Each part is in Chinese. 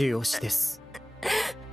周推しです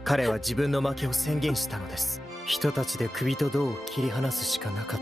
彼は自分の負けを宣言したのです人たちで首と胴を切り離すしかなかっ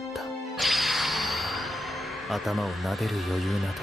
た頭を撫でる余裕など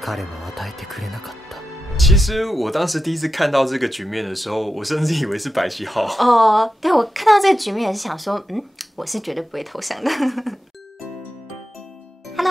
彼は与えてくれなかった其实我当时第一次看到这个局面的时候，我甚至以为是白棋号。哦，对我看到这个局面也是想说，嗯，我是绝对不会投降的。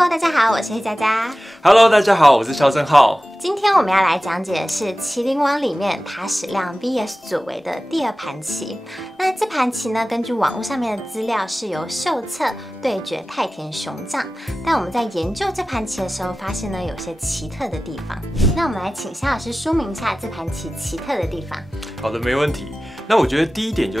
Hello，大家好，我是黑佳佳。Hello，大家好，我是肖正浩。今天我们要来讲解的是《麒麟王》里面塔矢亮 VS 佐为的第二盘棋。那这盘棋呢，根据网络上面的资料是由秀策对决太田雄藏。但我们在研究这盘棋的时候，发现呢有些奇特的地方。那我们来请肖老师说明一下这盘棋奇特的地方。好的，没问题。那我觉得第一点就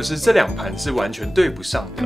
是这两盘是完全对不上的。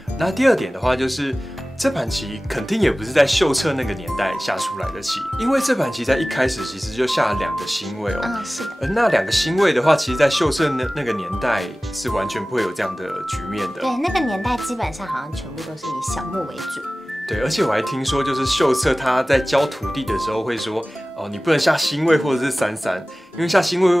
那第二点的话就是。这盘棋肯定也不是在秀策那个年代下出来的棋，因为这盘棋在一开始其实就下了两个星位哦。嗯，是的。而那两个星位的话，其实在秀策那那个年代是完全不会有这样的局面的。对，那个年代基本上好像全部都是以小目为主。对，而且我还听说，就是秀策他在教徒弟的时候会说，哦，你不能下星位或者是三三，因为下星位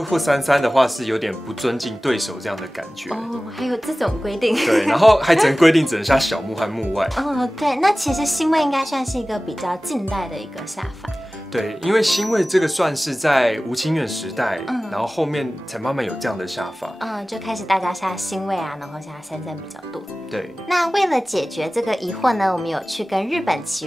或三三的话是有点不尊敬对手这样的感觉。哦，还有这种规定。对，然后还只能规定只能下小目和目外。哦，对，那其实星位应该算是一个比较近代的一个下法。对，因为星位这个算是在吴清远时代，嗯，然后后面才慢慢有这样的下法，嗯，就开始大家下星位啊，然后下三三比较多。对，那为了解决这个疑惑呢，我们有去跟日本棋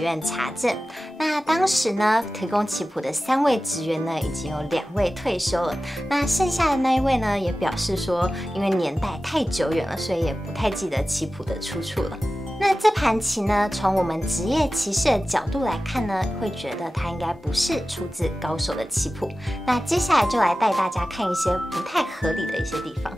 院查证。那当时呢，提供棋谱的三位职员呢，已经有两位退休了，那剩下的那一位呢，也表示说，因为年代太久远了，所以也不太记得棋谱的出处了。那这盘棋呢，从我们职业棋士的角度来看呢，会觉得它应该不是出自高手的棋谱。那接下来就来带大家看一些不太合理的一些地方。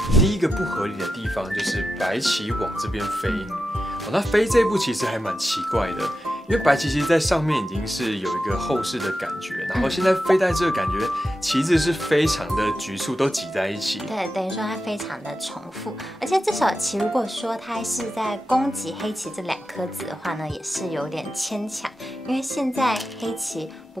第一个不合理的地方就是白棋往这边飞，哦，那飞这步其实还蛮奇怪的，因为白棋其实在上面已经是有一个后势的感觉，然后现在飞在这个感觉，棋子是非常的局促，都挤在一起。对，等于说它非常的重复，而且这手棋如果说它是在攻击黑棋这两颗子的话呢，也是有点牵强，因为现在黑棋不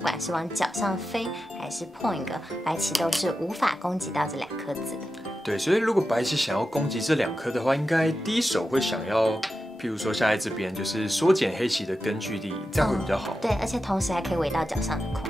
管是往角上飞，还是碰一个白棋，都是无法攻击到这两颗子的。对，所以如果白棋想要攻击这两颗的话，应该第一手会想要，譬如说下在这边，就是缩减黑棋的根据地，这样会比较好。嗯、对，而且同时还可以围到脚上的空。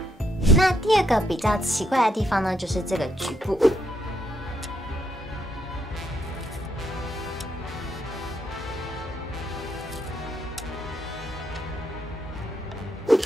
那第二个比较奇怪的地方呢，就是这个局部。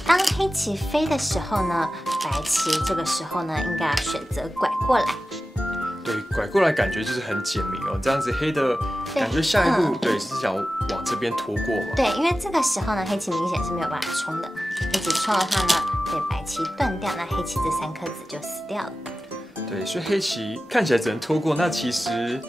当黑棋飞的时候呢，白棋这个时候呢，应该要选择拐过来。对，拐过来感觉就是很简明哦，这样子黑的感觉下一步对,、是想往这边拖过嘛？对，因为这个时候呢，黑棋明显是没有办法冲的，一直冲的话呢，被白棋断掉，那黑棋这三颗子就死掉了。对，所以黑棋看起来只能拖过，那其实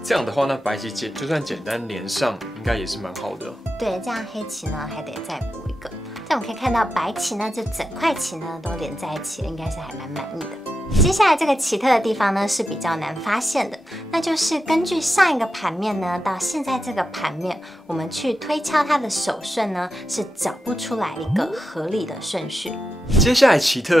这样的话，那白棋简就算简单连上，应该也是蛮好的。对，这样黑棋呢还得再补一个。这我们可以看到白棋呢，这整块棋呢都连在一起，应该是还蛮满意的。接下来这个奇特的地方呢是比较难发现的，那就是根据上一个盘面呢到现在这个盘面，我们去推敲它的手顺呢是找不出来一个合理的顺序。接下来奇特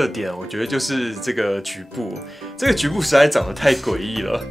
的点，我觉得就是这个局部，这个局部实在长得太诡异了。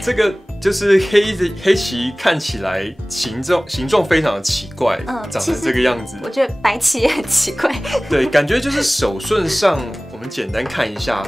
这个就是黑的黑棋看起来形状形状非常的奇怪，嗯，长成这个样子。我觉得白棋也很奇怪。对，感觉就是手顺上，我们简单看一下。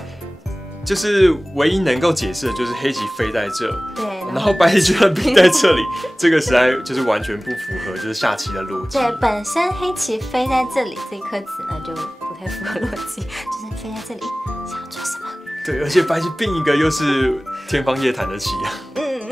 就是唯一能够解释的就是黑棋飞在这，对，然后白棋居然飞在这里，这个实在就是完全不符合就是下棋的逻辑。对，本身黑棋飞在这里这一颗子呢就不太符合逻辑，就是飞在这里想要做什么？对，而且白棋并一个又是天方夜谭的棋啊。嗯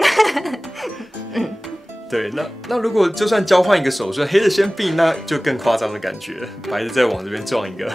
嗯，对，那那如果就算交换一个手顺，黑的先并，那就更夸张的感觉，白的再往这边撞一个。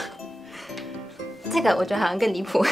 这个我觉得好像更离谱。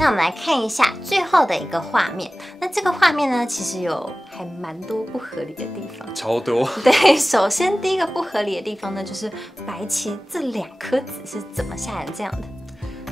那我们来看一下最后的一个画面。那这个画面呢，其实有还蛮多不合理的地方，超多。对，首先第一个不合理的地方呢，就是白棋这两颗子是怎么下成这样的？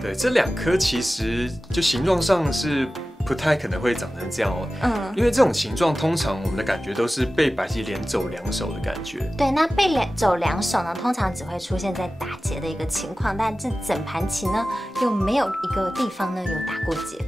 对，这两颗其实就形状上是不太可能会长成这样哦。嗯，因为这种形状通常我们的感觉都是被白棋连走两手的感觉。对，那被连走两手呢，通常只会出现在打劫的一个情况，但这整盘棋呢又没有一个地方呢有打过劫。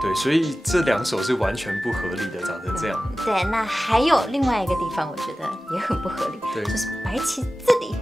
对，所以这两手是完全不合理的，长成这样。对，那还有另外一个地方，我觉得也很不合理，对就是白棋这里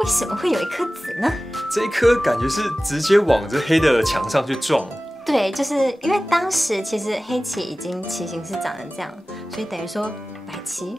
为什么会有一颗子呢？这一颗感觉是直接往这黑的墙上去撞。对，就是因为当时其实黑棋已经棋形是长成这样，所以等于说白棋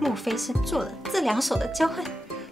莫非是做了这两手的交换？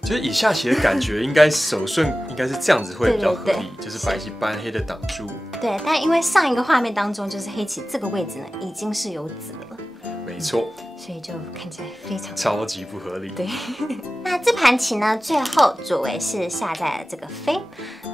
就是以下棋的感觉，应该手顺应该是这样子会比较合理，就是白棋搬黑的挡住。对，但因为上一个画面当中就是黑棋这个位置呢已经是有子了，没错，所以就看起来非常超级不合理。对。那这盘棋呢，最后主为是下在了这个飞，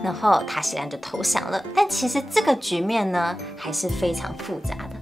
然后塔西兰就投降了。但其实这个局面呢，还是非常复杂的。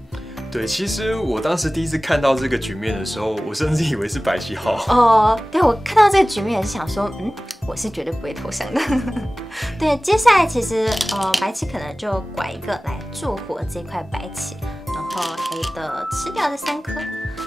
对，其实我当时第一次看到这个局面的时候，我甚至以为是白棋好。哦，对我看到这个局面也是想说，嗯，我是绝对不会投降的。对，接下来其实呃，白棋可能就拐一个来做活这块白棋，然后黑的吃掉这三颗。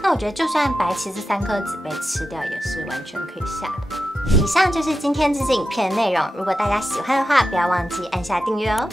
那我觉得就算白棋这三颗子被吃掉，也是完全可以下的。以上就是今天这支影片的内容。如果大家喜欢的话，不要忘记按下订阅哦。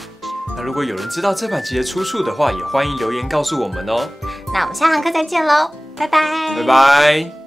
那如果有人知道这盘棋的出处的话，也欢迎留言告诉我们哦。那我们下堂课再见喽，拜拜，拜拜。